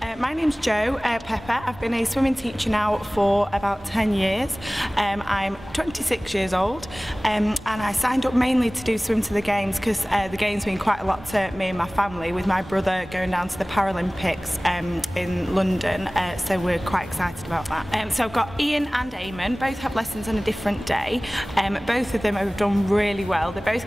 Uh, my name's Jo uh, Pepper. I've been a swimming teacher now for about 10 years. Um, I'm 26 years old um, and I signed up mainly to do swim to the games because uh, the games mean quite a lot to me and my family with my brother going down to the Paralympics um, in London uh, so we're quite excited about that. Um, so I've got Ian and Eamon, both have lessons on a different day. Um, both of them have done really well. They both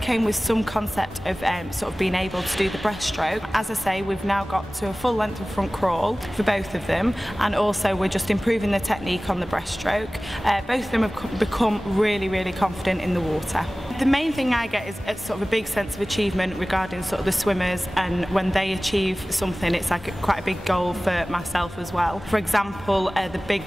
came with some concept of um, sort of being able to do the breaststroke. As I say, we've now got to a full length of front crawl for both of them and also we're just improving the technique on the breaststroke. Uh, both of them have become really really confident in the water. The main thing I get is a sort of a big sense of achievement regarding sort of the swimmers and when they achieve something it's like a, quite a big goal for myself as well. For example uh, the big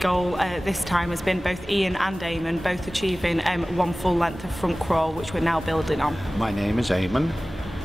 goal uh, this time has been both Ian and Eamon both achieving um, one full length of front crawl which we're now building on. My name is Eamon.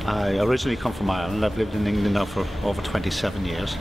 I originally come from Ireland. I've lived in England now for over 27 years.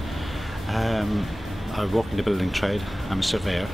Um, I work in the building trade. I'm a surveyor.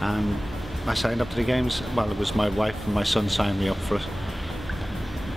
And I signed up to the games. Well, it was my wife and my son signed me up for it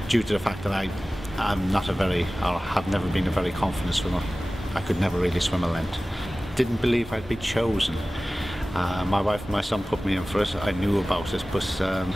due to the fact that I am not a very, or have never been a very confident swimmer. I could never really swim a length. Didn't believe I'd be chosen. Uh, my wife and my son put me in for it. I knew about it, but um,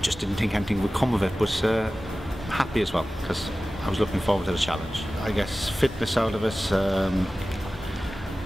just didn't think anything would come of it. But uh, happy as well because I was looking forward to the challenge. I guess fitness out of it, um,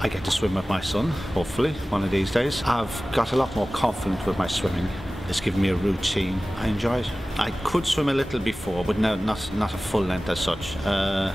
I get to swim with my son, hopefully, one of these days. I've got a lot more confidence with my swimming. It's given me a routine. I enjoy it. I could swim a little before, but no, not, not a full length as such. Uh,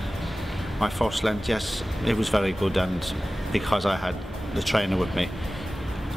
my first length, yes, it was very good, and because I had the trainer with me,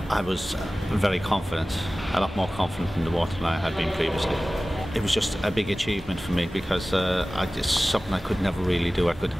I was very confident, a lot more confident in the water than I had been previously it was just a big achievement for me because uh, I, it's something I could never really do. I could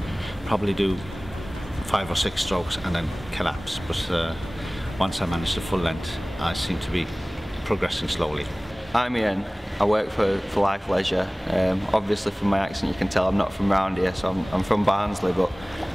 probably do five or six strokes and then collapse, but uh, once I managed the full length, I seem to be progressing slowly. I'm Ian. I work for, for Life Leisure. Um, obviously from my accent you can tell I'm not from around here, so I'm, I'm from Barnsley, but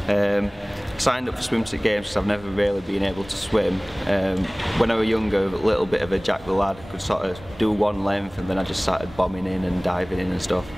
um, signed up for swim to games because I've never really been able to swim. Um, when I was younger, a little bit of a jack the lad, could sort of do one length and then I just started bombing in and diving in and stuff.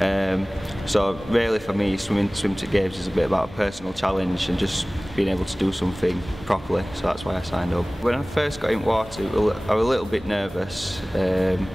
Um, so really for me, swimming swim to games is a bit about a personal challenge and just being able to do something properly. So that's why I signed up. When I first got in water, I was a little bit nervous. Um,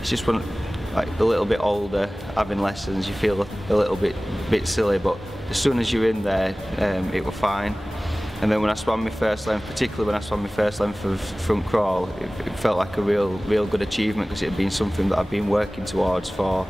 it's just when like a little bit older, having lessons, you feel a little bit bit silly, but as soon as you're in there, um, it was fine. And then when I swam my first length, particularly when I swam my first length of front crawl, it, it felt like a real, real good achievement because it had been something that I've been working towards for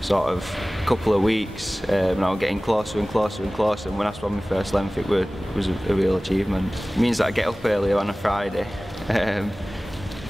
sort of a couple of weeks um, and I was getting closer and closer and closer and when I swam my first length it was, was a, a, real achievement. It means that I get up earlier on a Friday, um,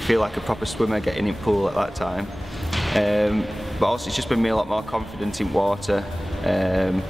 feel like a proper swimmer getting in pool at that time. Um, but also it's just made me a lot more confident in water. Um,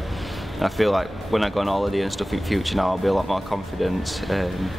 I feel like when I go on holiday and stuff in future now, I'll be a lot more confident. Um,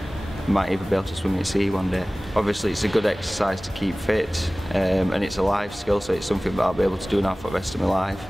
might even be able to swim at sea one day. Obviously it's a good exercise to keep fit um, and it's a life skill so it's something that I'll be able to do now for the rest of my life.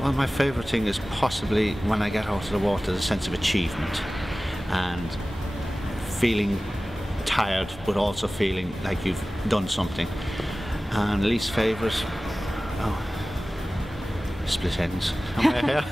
Well my favourite thing is possibly when I get out of the water the sense of achievement and feeling tired but also feeling like you've done something. And least favourite, oh, split ends my hair.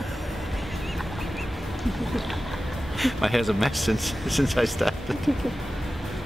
My hair's a mess since since I started.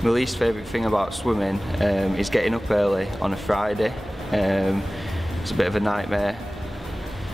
My least favourite thing about swimming um, is getting up early on a Friday. Um, it's a bit of a nightmare.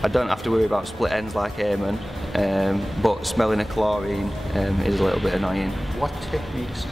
I don't have to worry about split ends like Eamon, um, but smelling of chlorine um, is a little bit annoying. What techniques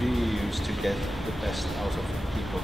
do you use to get the best out of people?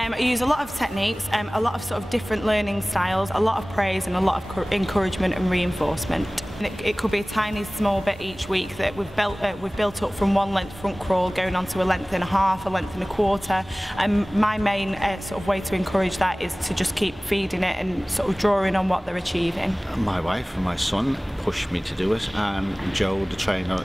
Um, I use a lot of techniques, um, a lot of sort of different learning styles, a lot of praise and a lot of encouragement and reinforcement. It, it, could be a tiny small bit each week that we've built uh, we've built up from one length front crawl going on to a length and a half, a length and a quarter. And my main uh, sort of way to encourage that is to just keep feeding it and sort of drawing on what they're achieving. My wife and my son pushed me to do it and Jo the trainer,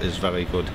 is very good.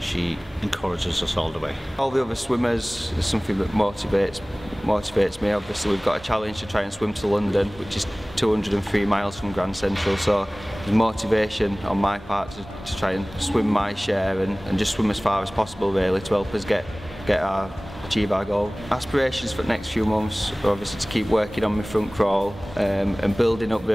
She encourages us all the way. All the other swimmers is something that motivates motivates me. Obviously we've got a challenge to try and swim to London, which is 203 miles from Grand Central, so there's motivation on my part to, to try and swim my share and, and just swim as far as possible really to help us get, get our achieve our goal. Aspirations for the next few months are obviously to keep working on my front crawl um, and building up the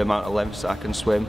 amount of lengths that I can swim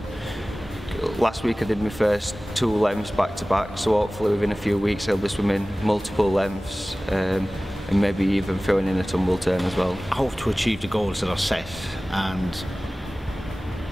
last week I did my first two lengths back to back, so hopefully within a few weeks I'll be swimming multiple lengths um, and maybe even throwing in a tumble turn as well. I hope to achieve the goals that are set and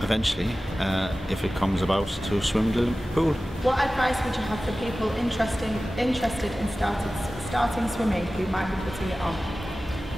eventually, uh, if it comes about, to swim the Olympic pool. What advice would you have for people interesting, interested in started, starting swimming who might be putting it on?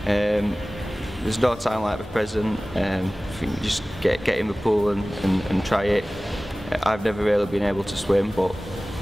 Um, there's no time like the present. Um, I think just get get in the pool and, and, and try it. I've never really been able to swim, but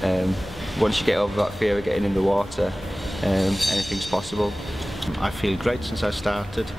um, once you get over that fear of getting in the water, um, anything's possible. I feel great since I started.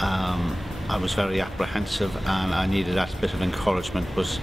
Um, I was very apprehensive and I needed that bit of encouragement but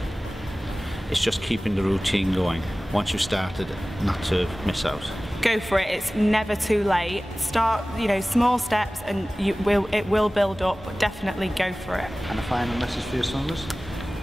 it's just keeping the routine going. Once you've started not to miss out. Go for it. It's never too late. Start you know small steps and you will it will build up but definitely go for it. And a final message for your swimmers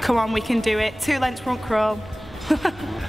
come on we can do it two lengths front crawl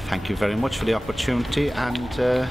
thank you very much for the opportunity and uh,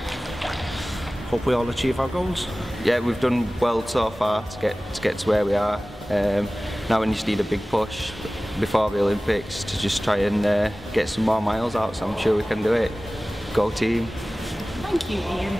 hope we all achieve our goals yeah we've done well so far to get to get to where we are um, now we just need a big push before the Olympics to just try and uh, get some more miles out, so I'm sure we can do it. Go team. Thank you, Ian.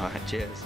Alright, cheers.